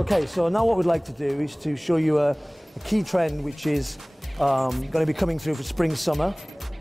Okay, so now what we'd like to do is to show you a, a key trend which is um, going to be coming through for spring summer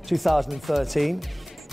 2013.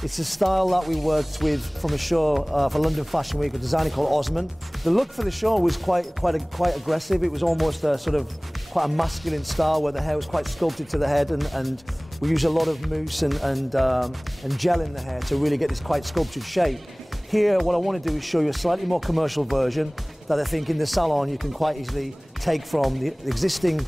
It's a style that we worked with from a show uh, for London Fashion Week, a designer called Osman. The look for the show was quite quite a, quite aggressive. It was almost a sort of quite a masculine style where the hair was quite sculpted to the head and, and we use a lot of mousse and, and, um, and gel in the hair to really get this quite sculptured shape. Here, what I want to do is show you a slightly more commercial version that I think in the salon you can quite easily take from the existing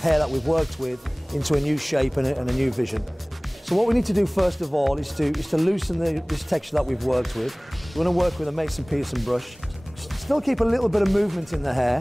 hair that we've worked with into a new shape and a, and a new vision. So what we need to do first of all is to, is to loosen the, this texture that we've worked with. We're going to work with a Mason Pearson brush. Still keep a little bit of movement in the hair,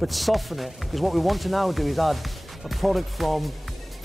but soften it, because what we want to now do is add a product from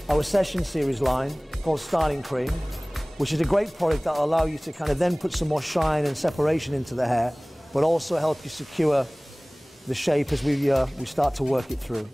our Session Series line called Styling Cream, which is a great product that will allow you to kind of then put some more shine and separation into the hair, but also help you secure the shape as we, uh, we start to work it through.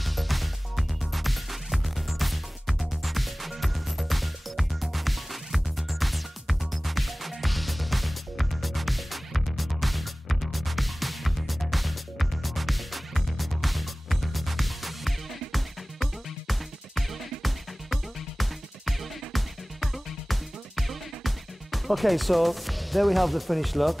Okay, so there we have the finished look.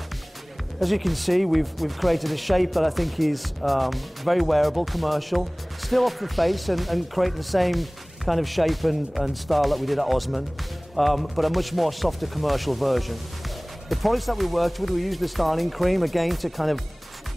As you can see, we've, we've created a shape that I think is um, very wearable, commercial, still off the face and, and creating the same kind of shape and, and style that we did at Osman, um, but a much more softer commercial version. The products that we worked with, we used the styling cream again to kind of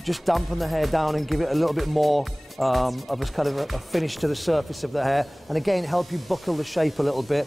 just dampen the hair down and give it a little bit more um, of a kind of a, a finish to the surface of the hair, and again help you buckle the shape a little bit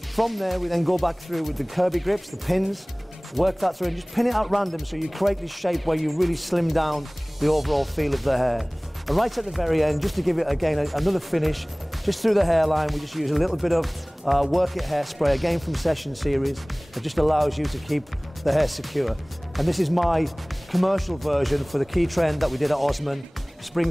from there, we then go back through with the Kirby grips, the pins, work that through and just pin it at random so you create this shape where you really slim down the overall feel of the hair. And right at the very end, just to give it again another finish, just through the hairline, we just use a little bit of uh, Work It hairspray, again from Session Series. It just allows you to keep the hair secure. And this is my commercial version for the key trend that we did at Osman, Spring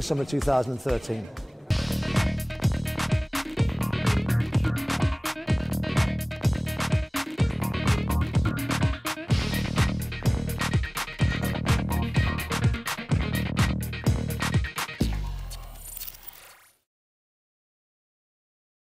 Summer 2013.